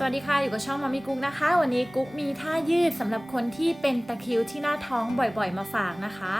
สวัสดีค่ะ อยู่กับช่องมามีกุ๊กนะคะ วันนี้กุ๊กมีท่ายืดสำหรับคนที่เป็นตะคริวที่หน้าท้องบ่อยๆ มาฝากนะคะ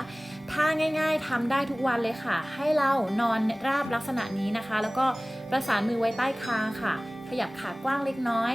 ท่าง่าย ๆทำได้ทุกวันเลยค่ะ ให้เรานอนราบลักษณะนี้นะคะ แล้วก็ประสานมือไว้ใต้คางค่ะ ขยับขากว้างเล็กน้อย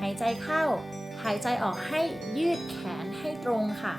หายใจเข้า หายใจออกให้ยืดแขนให้ตรงค่ะ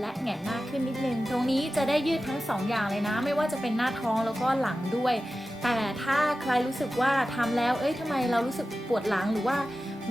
และแหงนหน้าขึ้นนิดนึง ตรงนี้จะได้ยืดทั้งสองอย่างเลยนะ ไม่ว่าจะเป็นหน้าท้องแล้วก็หลังด้วย แต่ถ้าใครรู้สึกว่าทำแล้ว เอ้ยทำไมเรารู้สึกปวดหลังหรือว่า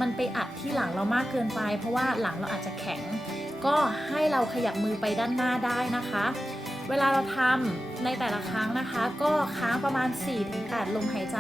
มันไปอัดที่หลังเรามากเกินไป เพราะว่าหลังเราอาจจะแข็ง ก็ให้เราขยับมือไปด้านหน้าได้นะคะ เวลาเราทำในแต่ละครั้งนะคะ ก็ค้างประมาณ 4-8 ลมหายใจ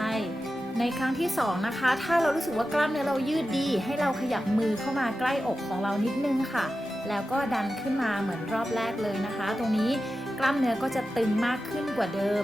ในครั้งที่2นะคะ ถ้าเรารู้สึกว่ากล้ามเนื้อเรายืดดี ให้เราขยับมือเข้ามาใกล้อกของเรานิดนึงค่ะ แล้วก็ดันขึ้นมาเหมือนรอบแรกเลยนะคะ ตรงนี้กล้ามเนื้อก็จะตึงมากขึ้นกว่าเดิม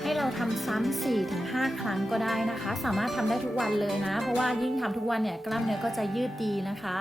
ให้เราทำซ้ำ4-5 ครั้งก็ได้นะคะ สามารถทำได้ทุกวันเลยนะ เพราะว่ายิ่งทำทุกวันเนี่ยกล้ามเนื้อก็จะยืดดีนะคะ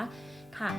ค่ะ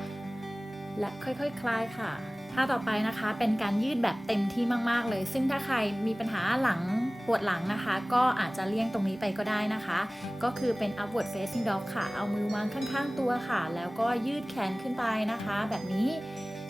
และค่อยๆคคลายค่ะท่าต่อไปนะคะเป็นการยืดแบบเต็มที่มาก ๆ เลย ซึ่งถ้าใครมีปัญหาหลัง ปวดหลังนะคะ ก็อาจจะเลี่ยงตรงนี้ไปก็ได้นะคะ ก็คือเป็น upward facing dog ค่ะ เอามือวางข้างๆตัวค่ะ แล้วก็ยืดแขนขึ้นไปนะคะ แบบนี้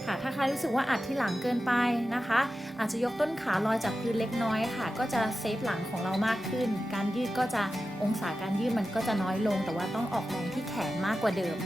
ค่ะ ถ้าใครรู้สึกว่าอัดที่หลังเกินไปนะคะ อาจจะยกต้นขาลอยจากพื้นเล็กน้อยค่ะ ก็จะเซฟหลังของเรามากขึ้น การยืดก็จะองศาการยืดมันก็จะน้อยลง แต่ว่าต้องออกแรงที่แขนมากกว่าเดิม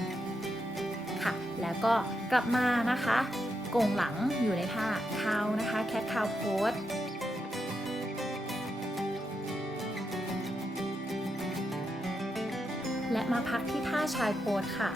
ค่ะ แล้วก็กลับมานะคะกงหลังอยู่ในท่าคาวนะคะ แคทคาวโพส และมาพักที่ท่าชายโพสค่ะ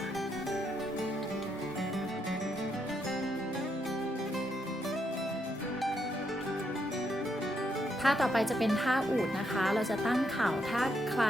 ท่าต่อไปจะเป็นท่าอูดนะคะ เราจะตั้งเข่าถ้าใคร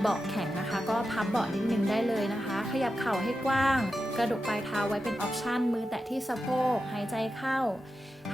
เบาะแข็งนะคะ ก็พับเบาะนิดนึงได้เลยนะคะ ขยับเข่าให้กว้าง กระดกปลายเท้าไว้เป็นออปชันมือแตะที่สะโพก หายใจเข้า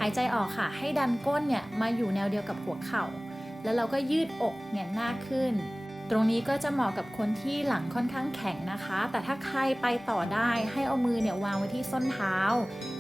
หายใจออกค่ะ ให้ดันก้นเนี่ยมาอยู่แนวเดียวกับหัวเข่า แล้วเราก็ยืดอกเหงียหน้าขึ้น ตรงนี้ก็จะเหมาะกับคนที่หลังค่อนข้างแข็งนะคะ แต่ถ้าใครไปต่อได้ให้เอามือเนี่ยวางไว้ที่ส้นเท้า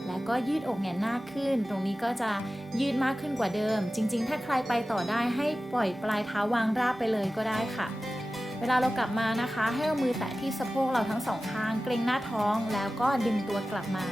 แล้วก็ยืดอกแหงนหน้าขึ้น ตรงนี้ก็จะยืดมากขึ้นกว่าเดิม จริง ๆ ถ้าใครไปต่อได้ให้ปล่อยปลายเท้าวางราบไปเลยก็ได้ค่ะ เวลาเรากลับมานะคะ ให้เอามือแตะที่สะโพกเราทั้งสองข้างเกรงหน้าท้องแล้วก็ดึงตัวกลับมา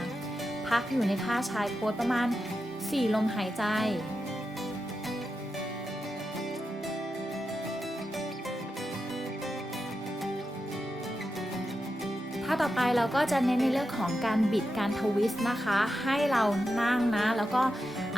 พักอยู่ในท่าชายโพสประมาณ 4 ลมหายใจ ต่อไปเราก็จะเน้นในเรื่องของการบิดการทวิสต์นะคะ ให้เรานั่งนะ แล้วก็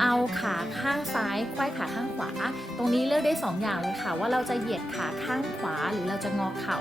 เอาขาข้างซ้ายควายขาข้างขวา ตรงนี้เลือกได้2อย่างเลยค่ะ ว่าเราจะเหยียดขาข้างขวาหรือเราจะงอเข่า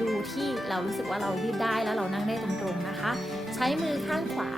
ดูที่เรารู้สึกว่าเรายืดได้แล้วเรานั่งได้ตรงๆนะคะ ใช้มือข้างขวา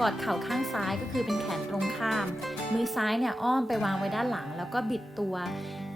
กอดเข่าข้างซ้ายก็คือเป็นแขนตรงข้าม มือซ้ายเนี่ยอ้อมไปวางไว้ด้านหลัง แล้วก็บิดตัว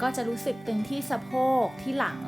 ก็จะรู้สึกตึงที่สะโพกที่หลัง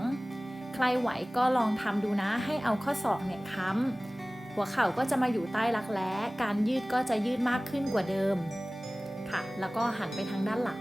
ใครไหวก็ลองทำดูนะ ให้เอาข้อศอกเนี่ยค้ำหัวเข่าก็จะมาอยู่ใต้รักแร้การยืดก็จะยืดมากขึ้นกว่าเดิมค่ะ แล้วก็หันไปทางด้านหลัง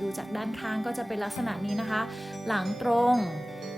ดูจากด้านข้างก็จะเป็นลักษณะนี้นะคะ หลังตรง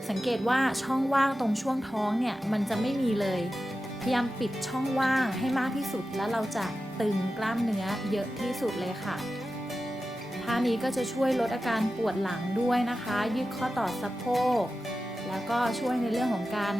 สังเกตว่าช่องว่างตรงช่วงท้องเนี่ยมันจะไม่มีเลย พยายามปิดช่องว่างให้มากที่สุดแล้วเราจะตึงกล้ามเนื้อเยอะที่สุดเลยค่ะท่านี้ก็จะช่วยลดอาการปวดหลังด้วยนะคะ ยืดข้อต่อสะโพก แล้วก็ช่วยในเรื่องของการ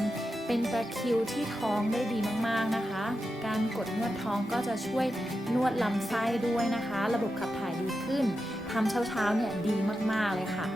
เป็นตะคริวที่ท้องได้ดีมากๆนะคะ การกดนวดท้องก็จะช่วยนวดลำไส้ด้วยนะคะ ระบบขับถ่ายดีขึ้นทำเช้าๆเนี่ยดีมากๆเลยค่ะ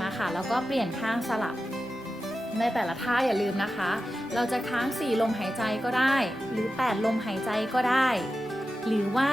มาค่ะ แล้วก็เปลี่ยนข้างสลับ ในแต่ละท่าอย่าลืมนะคะ เราจะค้าง 4 ลมหายใจก็ได้ หรือ 8 ลมหายใจก็ได้ หรือว่า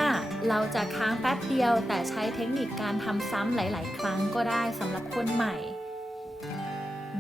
เราจะค้างแป๊บเดียวแต่ใช้เทคนิคการทำซ้ำหลาย ๆ ครั้งก็ได้สำหรับคนใหม่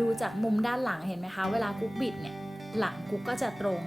ดูจากมุมด้านหลังเห็นไหมคะ เวลากุ๊กบิดเนี่ยหลังกุ๊กก็จะตรง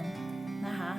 นะคะ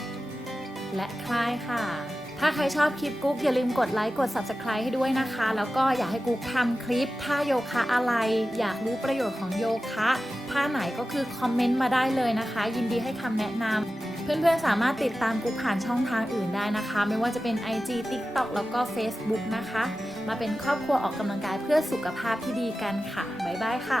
และคลายค่ะ ถ้าใครชอบคลิปกุ๊กอย่าลืมกดไลค์กด Subscribe ให้ด้วยนะคะ แล้วก็อยากให้กุ๊กทำคลิปท่าโยคะอะไร อยากรู้ประโยชน์ของโยคะท่าไหนก็คือคอมเมนต์มาได้เลยนะคะ ยินดีให้คำแนะนำเพื่อนๆสามารถติดตามกุ๊กผ่านช่องทางอื่นได้นะคะ ไม่ว่าจะเป็น IG TikTok แล้วก็ Facebook นะคะ มาเป็นครอบครัวออกกำลังกายเพื่อสุขภาพที่ดีกันค่ะบ๊ายบายค่ะ